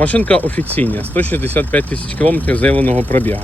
Машинка офіційна, 165 тисяч кілометрів заявленого пробігу.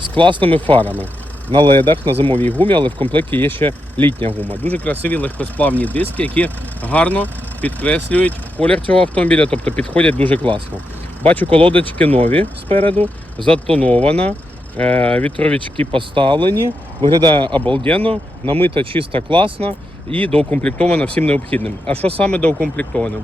З класними фарами. На ледах, на зимовій гумі, але в комплекті є ще літня гума. Дуже красиві легкосплавні диски, які гарно підкреслюють колір цього автомобіля, тобто підходять дуже класно. Бачу колодочки нові спереду, затонована, е, вітровички поставлені, виглядає обалденно, намита чиста, класна і доукомплектована всім необхідним. А що саме доукомплектовано?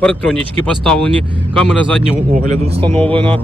Парктронічки поставлені, камера заднього огляду встановлена.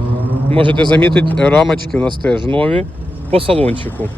Можете замітити, рамочки у нас теж нові по салончику.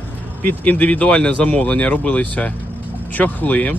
Під індивідуальне замовлення робилися чохли.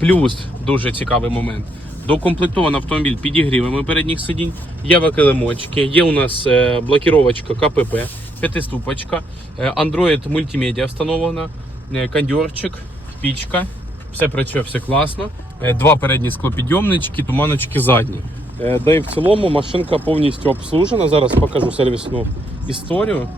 Плюс дуже цікавий момент. Докомплектований автомобіль підігрівами передніх сидінь, є викилимочки, є у нас е, блокіровочка КПП, п'ятиступочка, е, Android мультимедіа встановлена, е, кондьорчик, пічка. Все працює, все класно. Е, Два передні склопідйомнички, туманочки задні. Е, Да і в цілому машинка повністю обслужена. Зараз покажу сервісну історію.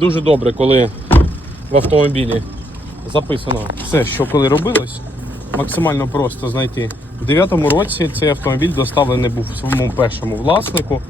Дуже добре, коли в автомобілі записано все, що коли робилось. Максимально просто знайти. У 9 році цей автомобіль доставлений був своєму першому власнику.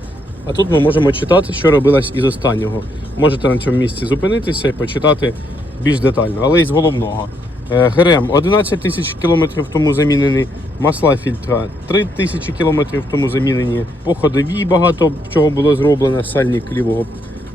А тут ми можемо читати, що робилось із останнього. Можете на цьому місці зупинитися і почитати більш детально. Але із головного. Е, ГРМ 11 тисяч кілометрів тому замінений, масла фільтра 3 тисячі кілометрів тому замінені, по ходовій багато чого було зроблено, сальник лівого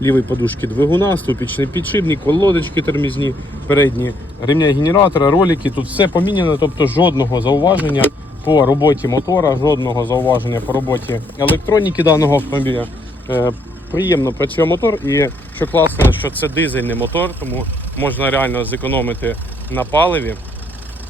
лівої подушки двигуна, ступічний підшипник, колодочки термізні, передні, ремня генератора, ролики. Тут все поміняно, тобто жодного зауваження по роботі мотора, жодного зауваження по роботі електроніки даного автомобіля. Е, Приємно працює мотор, і що класно, що це дизельний мотор, тому можна реально зекономити на паливі.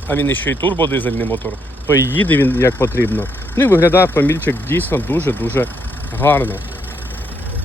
А він ще й турбодизельний мотор, то і їде він як потрібно. Ну і виглядає автомобільчик дійсно дуже-дуже гарно.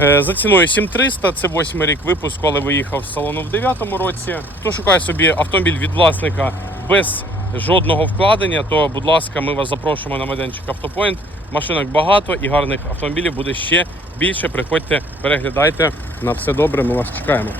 Е, За ціною 7300, це 8 рік випуску, але виїхав з салону в 9 році. Хто шукає собі автомобіль від власника без жодного вкладення, то, будь ласка, ми вас запрошуємо на майданчик Автопоінт. Машинок багато і гарних автомобілів буде ще більше. Приходьте, переглядайте. На все добре, ми вас чекаємо.